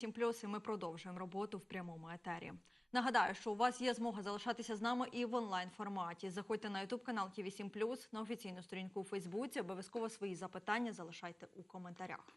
Сім плюс і ми продовжуємо роботу в прямому етері. Нагадаю, що у вас є змога залишатися з нами і в онлайн форматі. Заходьте на Ютуб канал ТВ 7 на офіційну сторінку у Фейсбуці. Обов'язково свої запитання залишайте у коментарях.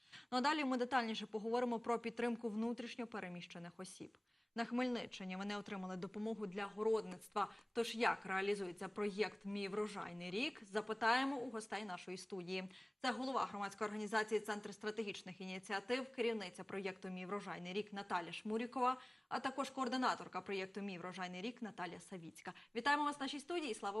Ну а далі ми детальніше поговоримо про підтримку внутрішньо переміщених осіб. На Хмельниччині вони отримали допомогу для городництва. Тож як реалізується проєкт Мій врожайний рік? Запитаємо у гостей нашої студії. Це голова громадської організації Центр стратегічних ініціатив, керівниця проєкту Мій врожайний рік Наталя Шмурікова, а також координаторка проєкту Мій врожайний рік Наталія Савіцька. Вітаємо вас в нашій студії. Слава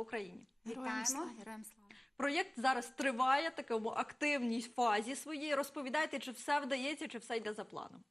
Україні! Вітаємо, слава. героям слава. Проєкт зараз триває в такому активній фазі своїй. Розповідайте, чи все вдається, чи все йде за планом.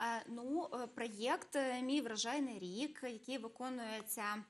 Е, Ну, е, проєкт е, Мій врожайний рік, який виконується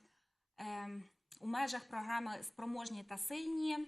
у межах програми Спроможні та сильні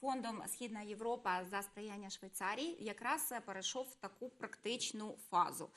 фондом Східна Європа за сприяння Швейцарії, якраз перейшов в таку практичну фазу.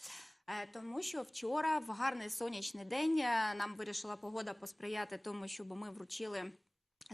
Тому що вчора, в гарний сонячний день, нам вирішила погода посприяти тому, щоб ми вручили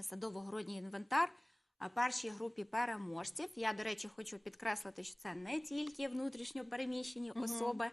садово-городній інвентар першій групі переможців. Я, до речі, хочу підкреслити, що це не тільки внутрішньо переміщені Мгм. особи,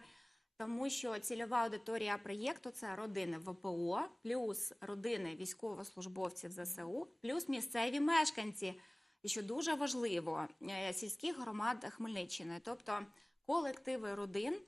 тому що цільова аудиторія проєкту це родини ВПО, плюс родини військовослужбовців ЗСУ, плюс місцеві мешканці. І що дуже важливо, е, сільських громад Хмельниччини, тобто колективи родин,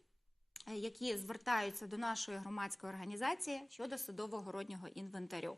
е, які звертаються до нашої громадської організації щодо садово-городнього інвентарю.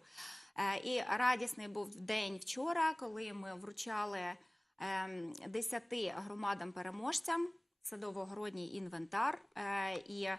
Е, І радісний був день вчора, коли ми вручали ем, 10 громадам-переможцям садово-городній інвентар. Е, І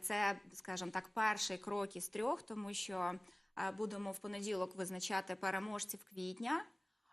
це, скажімо так, перший крок із трьох, тому що е, будемо в понеділок визначати переможців квітня,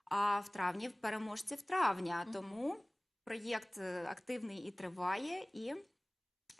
а в травні переможців травня. Тому проєкт е, активний і триває, і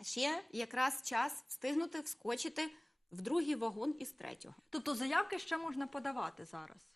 ще якраз час встигнути вскочити в другий вагон із третього. Тобто заявки ще можна подавати зараз.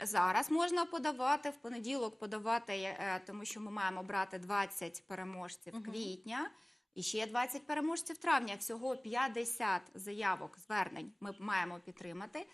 Зараз можна подавати в понеділок, подавати, е, тому що ми маємо брати 20 переможців Мгм. квітня і ще 20 переможців травня. Всього 50 заявок, звернень ми маємо підтримати. Е,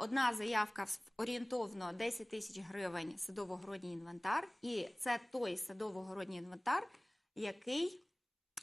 Одна заявка орієнтовно 10 тисяч гривень садово-городній інвентар. І це той садово-городній інвентар, який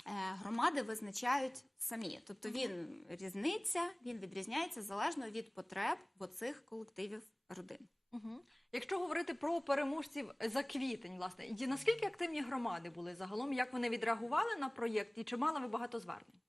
е, громади визначають самі. Тобто він різниця, він відрізняється залежно від потреб оцих колективів родин. Угу. Якщо говорити про переможців за квітень, власне, і наскільки активні громади були загалом, як вони відреагували на проєкт і чи мали ви багато звернень?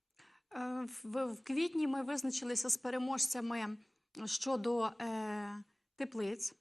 Е, В, в квітні ми визначилися з переможцями щодо е, теплиць.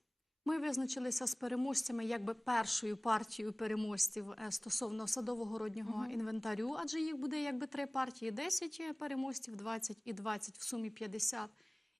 Ми визначилися з переможцями якби першою партією переможців е, стосовно садово-городнього Мгм. інвентарю, адже їх буде якби три партії: 10 переможців, 20 і 20, в сумі 50.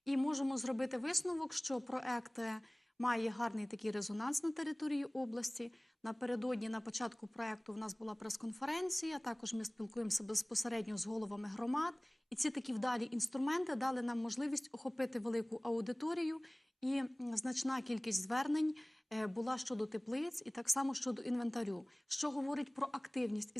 І можемо зробити висновок, що проект е, має гарний такий резонанс на території області. Напередодні, на початку проекту, в нас була прес-конференція. Також ми спілкуємося безпосередньо з головами громад. І ці такі вдалі інструменти дали нам можливість охопити велику аудиторію. І значна кількість звернень була щодо теплиць і так само щодо інвентарю, що говорить про активність і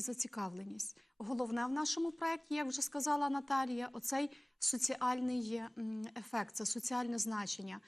зацікавленість. Головне в нашому проєкті, як вже сказала Наталія, оцей соціальний ефект, це соціальне значення,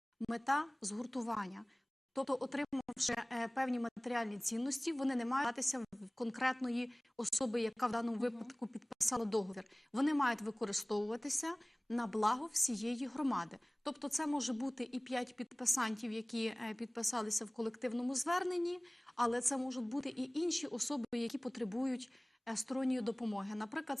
мета згуртування. Тобто, отримавши е, певні матеріальні цінності, вони не мають статися в конкретної особи, яка в даному випадку підписала договір. Вони мають використовуватися на благо всієї громади. Тобто, це може бути і п'ять підписантів, які е, підписалися в колективному зверненні, але це можуть бути і інші особи, які потребують е, сторонньої допомоги. Наприклад,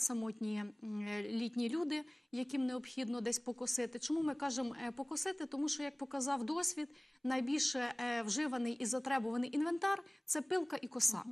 самотні е, літні люди, яким необхідно десь покосити. Чому ми кажемо покосити? Тому що, як показав досвід, найбільше вживаний і затребуваний інвентар це пилка і коса.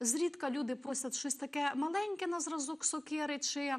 Зрідка люди просять щось таке маленьке на зразок сокири чи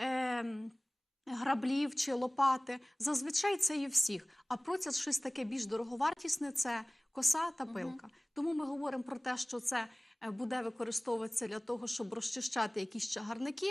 е, граблів чи лопати. Зазвичай це є всіх. А просять щось таке більш дороговартісне це коса та пилка. Тому ми говоримо про те, що це е, буде використовуватися для того, щоб розчищати якісь чагарники,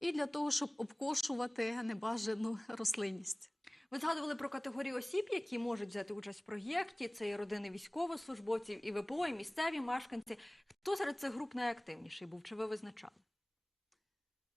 і для того, щоб обкошувати небажану рослинність. Ви згадували про категорії осіб, які можуть взяти участь в проєкті. Це і родини військовослужбовців, і ВПО, і місцеві мешканці. Хто серед цих груп найактивніший був? Чи ви визначали?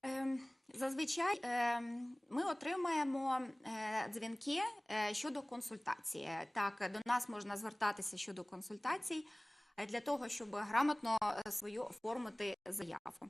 Ем, Зазвичай ем, ми отримаємо е, дзвінки е, щодо консультації. Так, до нас можна звертатися щодо консультацій. е, для того, щоб грамотно свою оформити заяву.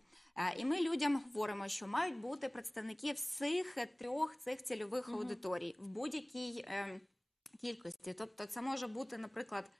І ми людям говоримо, що мають бути представники всіх трьох цих цільових аудиторій в будь-якій е, кількості. Тобто, це може бути, наприклад,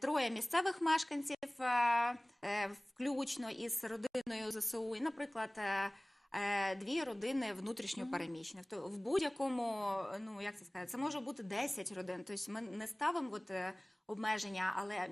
троє місцевих мешканців, е, е, включно із родиною ЗСУ, і, наприклад, е, е, дві родини внутрішньопереміщених. То в будь-якому, ну як це сказати, це може бути 10 родин. Тобто ми не ставимо от, е, обмеження, але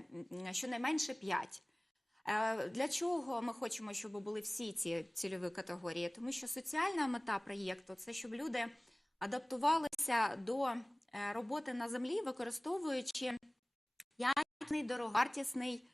щонайменше 5. Е, Для чого ми хочемо, щоб були всі ці цільові категорії? Тому що соціальна мета проєкту це щоб люди адаптувалися до е, роботи на землі, використовуючи якісний, дороговартісний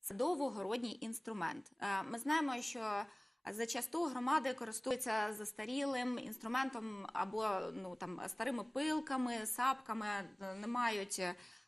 садово-городній інструмент. Е, Ми знаємо, що зачасту громади користуються застарілим інструментом або ну там старими пилками, сапками, е, не мають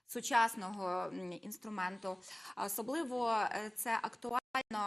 сучасного інструменту. Особливо е, це актуально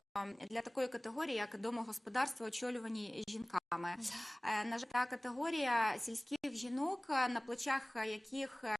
для такої категорії, як домогосподарство, очолювані жінками. Е, На жаль, та категорія сільських жінок, е, на плечах яких е,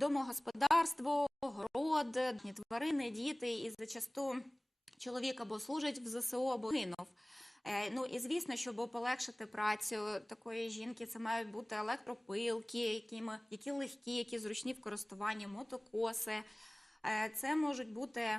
домогосподарство, город, тварини, діти, і зачасту чоловік або служить в ЗСУ, або гинув. Ну і звісно, щоб полегшити працю такої жінки, це мають бути електропилки, які, ми- які легкі, які зручні в користуванні, мотокоси. Це можуть бути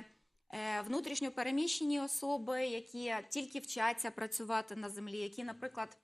внутрішньо переміщені особи, які тільки вчаться працювати на землі, які, наприклад,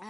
е,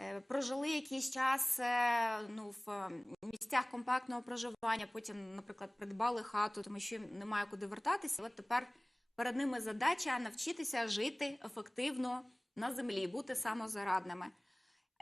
е, прожили якийсь час е, ну, в е, місцях компактного проживання, потім, наприклад, придбали хату, тому що їм немає куди вертатися. От тепер перед ними задача навчитися жити ефективно на землі, бути самозарадними.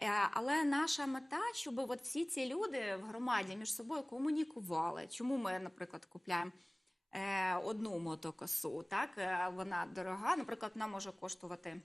Е, Але наша мета, щоб от всі ці люди в громаді між собою комунікували. Чому ми, наприклад, купляємо е, одну мотокосу? Так, Е, вона дорога, наприклад, вона може коштувати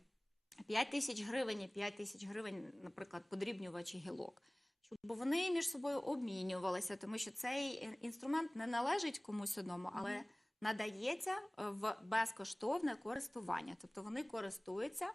5 тисяч гривень і 5 тисяч гривень, наприклад, подрібнювачі гілок. Щоб вони між собою обмінювалися, тому що цей е, інструмент не належить комусь одному, але надається е, в безкоштовне користування. Тобто вони користуються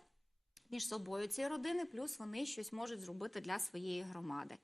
між собою ці родини, плюс вони щось можуть зробити для своєї громади.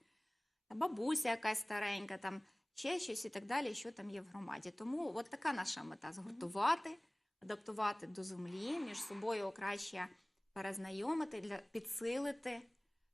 Бабуся якась старенька, там ще щось і так далі, що там є в громаді. Тому от така наша мета згуртувати, адаптувати до землі, між собою краще перезнайомити, для, підсилити,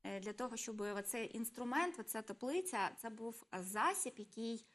е, для того, щоб цей інструмент, ця теплиця, це був засіб, який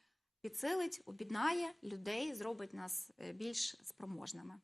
підсилить, об'єднає людей, зробить нас е, більш спроможними.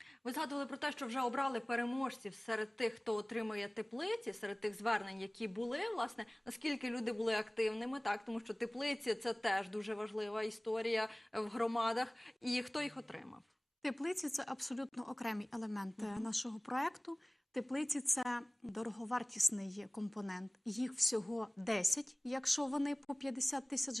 Ви згадували про те, що вже обрали переможців серед тих, хто отримує теплиці, серед тих звернень, які були. Власне, наскільки люди були активними, так тому що теплиці це теж дуже важлива історія в громадах. І хто їх отримав? Теплиці це абсолютно окремий елемент е, Мгм. нашого проекту. Теплиці це дороговартісний компонент. Їх всього 10, якщо вони по 50 тисяч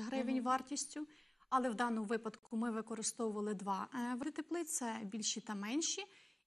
гривень Мгм. вартістю. Але в даному випадку ми використовували два е, види теплиць, більші та менші.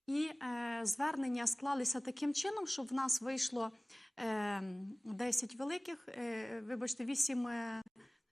І е, звернення склалися таким чином, щоб в нас вийшло е, 10 великих, е, вибачте, 8 е,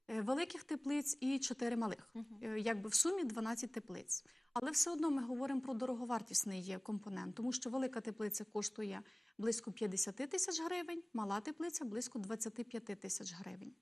е, великих теплиць і 4 малих. Е, Якби в сумі 12 теплиць. Але все одно ми говоримо про дороговартісний компонент, тому що велика теплиця коштує близько 50 тисяч гривень, мала теплиця близько 25 тисяч гривень.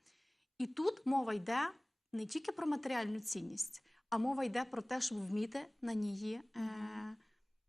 І тут мова йде не тільки про матеріальну цінність, а мова йде про те, щоб вміти на ній е,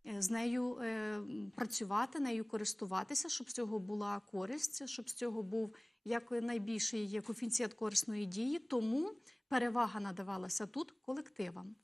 е, з нею е, працювати, нею користуватися, щоб з цього була користь, щоб з цього був як найбільший коефіцієнт корисної дії. Тому перевага надавалася тут колективам.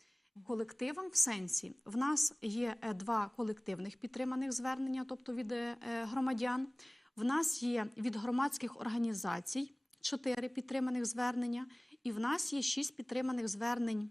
Колективам в сенсі в нас є е, два колективних підтриманих звернення, тобто від е, громадян. В нас є від громадських організацій чотири підтриманих звернення, і в нас є шість підтриманих звернень.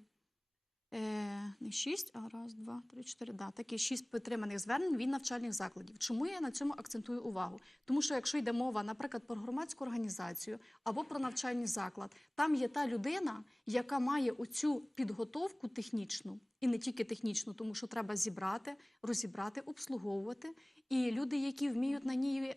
Е, не шість, а раз, два, три, чотири. Да, такі шість підтриманих звернень від навчальних закладів. Чому я на цьому акцентую увагу? Тому що якщо йде мова, наприклад, про громадську організацію або про навчальний заклад, там є та людина, яка має оцю підготовку технічну, і не тільки технічну, тому що треба зібрати, розібрати, обслуговувати. І люди, які вміють на ній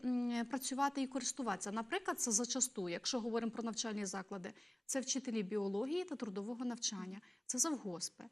працювати і користуватися. Наприклад, це зачасту, якщо говоримо про навчальні заклади, це вчителі біології та трудового навчання, це завгоспи.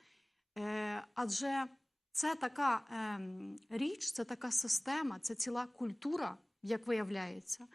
Е, адже це така ем, річ, це така система, це ціла культура, як виявляється,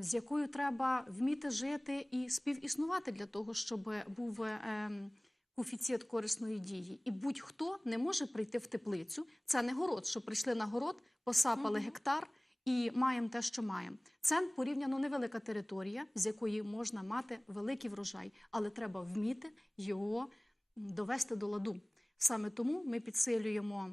з якою треба вміти жити і співіснувати для того, щоб був ем, коефіцієнт корисної дії, і будь-хто не може прийти в теплицю. Це не город, що прийшли на город, посапали Мгм. гектар і маємо те, що маємо. Це порівняно невелика територія, з якої можна мати великий врожай, але треба вміти його довести до ладу. Саме тому ми підсилюємо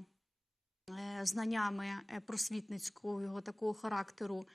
е, знаннями е, просвітницького такого характеру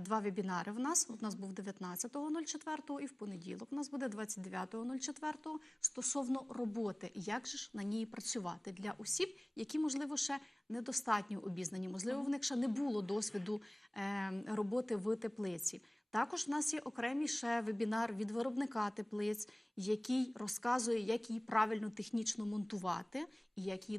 два вебінари в нас. У нас був 19.04 і в понеділок у нас буде 29.04 стосовно роботи, як же ж на ній працювати для осіб, які, можливо, ще недостатньо обізнані, можливо, в них ще не було досвіду е, роботи в теплиці. Також в нас є окремий ще вебінар від виробника теплиць, який розказує, як її правильно технічно монтувати і як її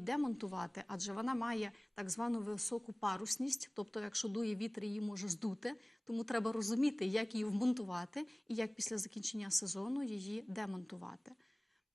демонтувати, адже вона має так звану високу парусність, тобто, якщо дує вітер, її може здути. Тому треба розуміти, як її вмонтувати і як після закінчення сезону її демонтувати.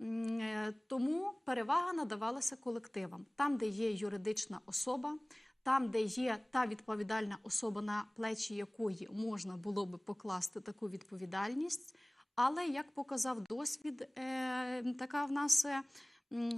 Е, Тому перевага надавалася колективам, там, де є юридична особа, там, де є та відповідальна особа, на плечі якої можна було би покласти таку відповідальність. Але як показав досвід, е, така в нас е,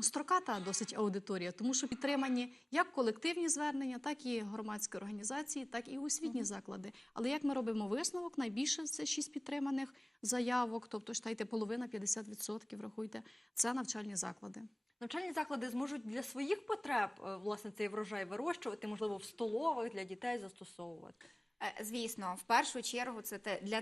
строката досить аудиторія, тому що підтримані як колективні звернення, так і громадські організації, так і освітні заклади. Але як ми робимо висновок, найбільше це шість підтриманих заявок, тобто штайте половина, 50%, рахуйте, це навчальні заклади. Навчальні заклади зможуть для своїх потреб е, власне цей врожай вирощувати, можливо, в столових для дітей застосовувати. Е, Звісно, в першу чергу це для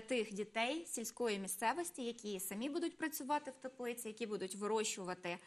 тих дітей сільської місцевості, які самі будуть працювати в теплиці, які будуть вирощувати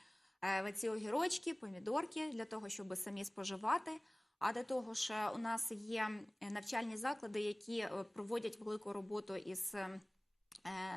е, ці огірочки, помідорки для того, щоб самі споживати. А до того ж, у нас є навчальні заклади, які проводять велику роботу із,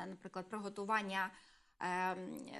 наприклад, приготування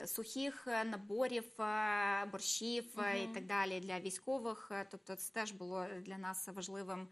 сухих е, наборів, е, борщів е, і так далі для військових. Тобто, це теж було для нас важливим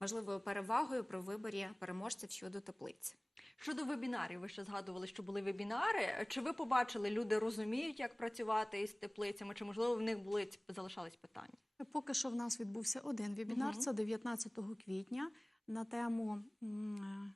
важливою перевагою при виборі переможців щодо теплиць. Щодо вебінарів, ви ще згадували, що були вебінари. Чи ви побачили, люди розуміють, як працювати із теплицями, чи можливо в них були залишались питання? Поки що в нас відбувся один вебінар, Мгм. це 19 квітня на тему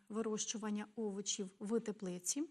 вирощування овочів в теплиці.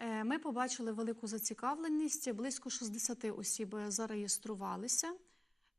Е, Ми побачили велику зацікавленість, близько 60 осіб зареєструвалися.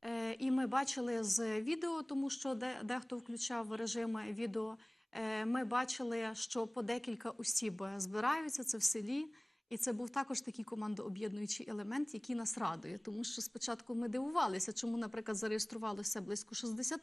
Е, І ми бачили з відео, тому що дехто включав режим відео. е, Ми бачили, що по декілька осіб збираються це в селі. І це був також такий командооб'єднуючий елемент, який нас радує. Тому що спочатку ми дивувалися, чому, наприклад, зареєструвалося близько 60,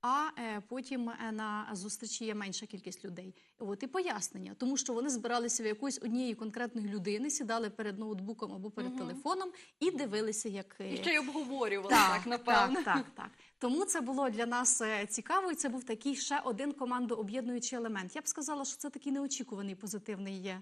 а е, потім е, на зустрічі є менша кількість людей. От і пояснення, тому що вони збиралися в якоїсь однієї конкретної людини, сідали перед ноутбуком або перед Мгм. телефоном і дивилися, як е, І ще й обговорювали так, напевно. так, так, так. Тому це було для нас цікаво, і це був такий ще один командооб'єднуючий елемент. Я б сказала, що це такий неочікуваний позитивний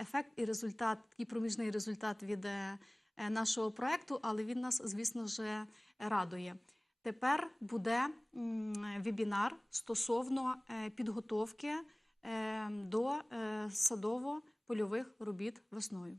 ефект і результат, такий проміжний результат від нашого проекту, але він нас, звісно ж, радує. Тепер буде вебінар стосовно е, підготовки е, до е, садово-польових робіт весною.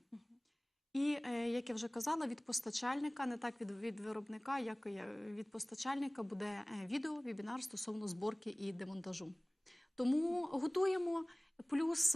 І, як я вже казала, від постачальника, не так від, від виробника, як і від постачальника буде відео, вебінар стосовно зборки і демонтажу. Тому готуємо. Плюс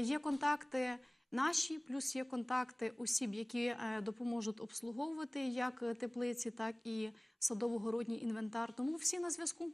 є контакти наші, плюс є контакти осіб, які е, допоможуть обслуговувати як е, теплиці, так і садово-городній інвентар. Тому всі на зв'язку.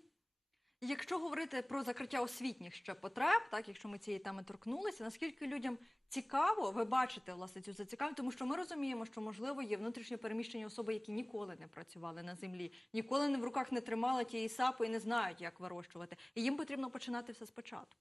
Якщо говорити про закриття освітніх ще потреб, так якщо ми цієї теми торкнулися, наскільки людям цікаво, ви бачите власне цю зацікавленість, тому що ми розуміємо, що можливо є внутрішньо переміщені особи, які ніколи не працювали на землі, ніколи не в руках не тримали тієї сапи і не знають, як вирощувати. І їм потрібно починати все спочатку.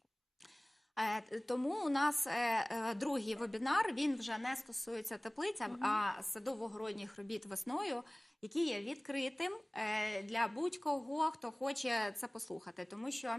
Е, Тому у нас е, е, другий вебінар він вже не стосується теплиць, а- а садово-городніх робіт весною, який є відкритим для будь-кого, хто хоче це послухати. Тому що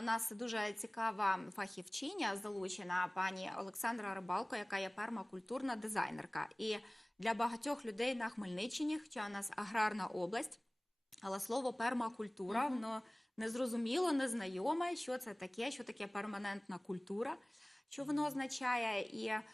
у нас дуже цікава фахівчиня залучена пані Олександра Рибалко, яка є пермакультурна дизайнерка. І для багатьох людей на Хмельниччині, хоча у нас аграрна область, але слово пермакультура воно незрозуміло, незнайоме, що це таке, що таке перманентна культура, що воно означає, і е,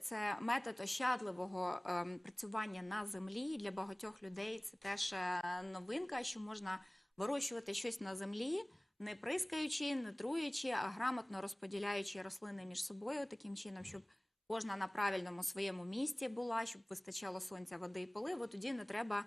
це метод ощадливого ем, працювання на землі. І Для багатьох людей це теж е, новинка, що можна вирощувати щось на землі, не прискаючи, не труючи, а грамотно розподіляючи рослини між собою таким чином, щоб кожна на правильному своєму місці була, щоб вистачало сонця, води і поливу, тоді не треба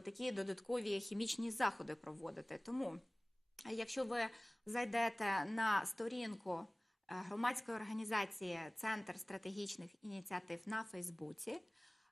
такі додаткові хімічні заходи проводити. Тому, якщо ви зайдете на сторінку е, громадської організації Центр стратегічних ініціатив на Фейсбуці,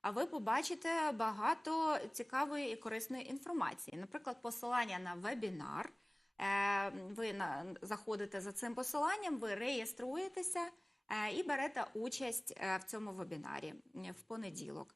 а ви побачите багато цікавої і корисної інформації. Наприклад, посилання на вебінар. Е, Ви заходите за цим посиланням, ви реєструєтеся е, і берете участь в цьому вебінарі в понеділок.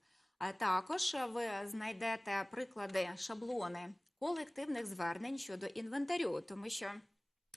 Також ви знайдете приклади, шаблони колективних звернень щодо інвентарю, тому що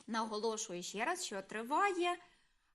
наголошую ще раз, що триває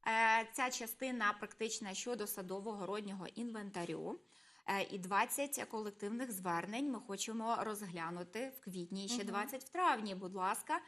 е, ця частина практична щодо садово-городнього інвентарю. Е, І 20 колективних звернень ми хочемо розглянути в квітні, і ще Мгм. 20 в травні. Будь ласка,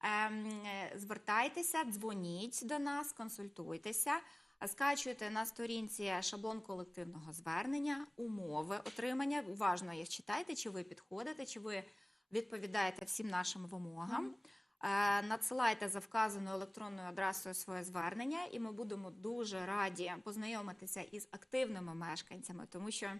ем, звертайтеся, дзвоніть до нас, консультуйтеся. Скачуйте на сторінці шаблон колективного звернення, умови отримання. Уважно їх читайте, чи ви підходите, чи ви відповідаєте всім нашим вимогам. Е, Надсилайте за вказаною електронною адресою своє звернення, і ми будемо дуже раді познайомитися із активними мешканцями, тому що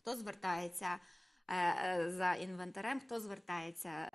хто звертається е, е, за інвентарем, хто звертається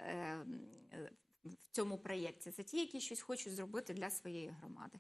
в цьому проєкті. Це ті, які щось хочуть зробити для своєї громади.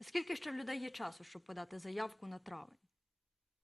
Скільки ще в людей є часу, щоб подати заявку на травень?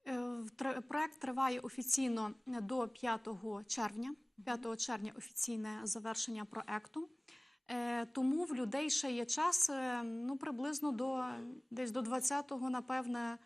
Е, Проект триває офіційно до 5 червня. 5 червня офіційне завершення проекту. Е, Тому в людей ще є час е, ну, приблизно до десь до 20-го, напевне,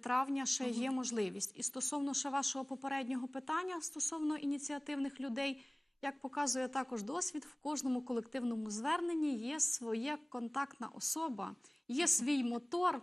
травня ще є можливість. І стосовно ще вашого попереднього питання стосовно ініціативних людей, як показує також досвід, в кожному колективному зверненні є своя контактна особа, є свій мотор.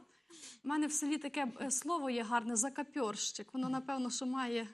У мене в селі таке е, слово є гарне закапьорщик. Воно, напевно, що має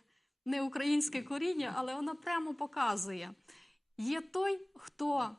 не українське коріння, але воно прямо показує. Є той, хто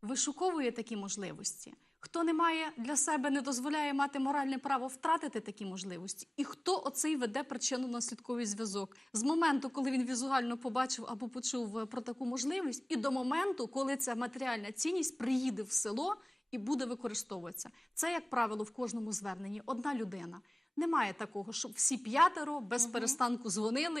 вишуковує такі можливості, хто не має для себе, не дозволяє мати моральне право втратити такі можливості, і хто оцей веде причинно-наслідковий зв'язок з моменту, коли він візуально побачив або почув е, про таку можливість, і до моменту, коли ця матеріальна цінність приїде в село і буде використовуватися. Це, як правило, в кожному зверненні одна людина. Немає такого, щоб всі п'ятеро без Мгм. перестанку дзвонили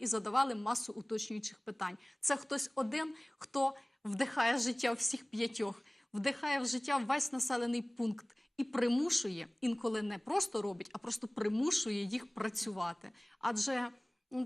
і задавали масу уточнюючих питань. Це хтось один, хто вдихає життя всіх п'ятьох, вдихає в життя весь населений пункт і примушує, інколи не просто робить, а просто примушує їх працювати. Адже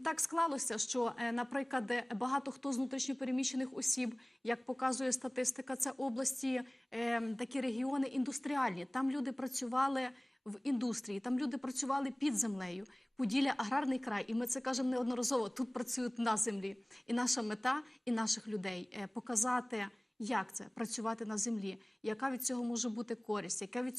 так склалося, що, е, наприклад, багато хто з внутрішньопереміщених осіб, як показує статистика, це області, е, такі регіони індустріальні. Там люди працювали в індустрії, там люди працювали під землею. Поділля аграрний край, і ми це кажемо неодноразово. Тут працюють на землі. І наша мета і наших людей е, показати, як це працювати на землі, яка від цього може бути користь, яке від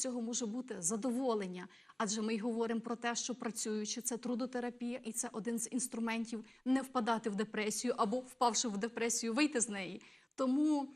цього може бути задоволення. Адже ми й говоримо про те, що працюючи, це трудотерапія, і це один з інструментів не впадати в депресію або впавши в депресію, вийти з неї. Тому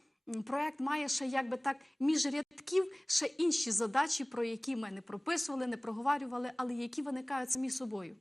проект має ще якби так між рядків ще інші задачі, про які ми не прописували, не проговорювали, але які виникають самі собою.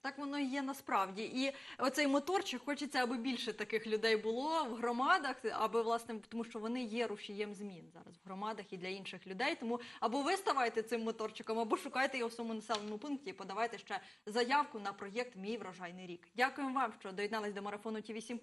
Так, воно і є насправді. І оцей моторчик хочеться, аби більше таких людей було в громадах, аби власне, тому що вони є рушієм змін зараз в громадах і для інших людей. Тому або ви ставайте цим моторчиком, або шукайте його в своєму населеному пункті і подавайте ще заявку на проєкт Мій врожайний рік. Дякуємо вам, що доєднались до марафону ТІВІ 7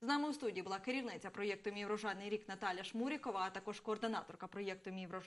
З нами у студії була керівниця проєкту Мій врожайний рік Наталя Шмурікова, а також координаторка проєкту Мій врожайний.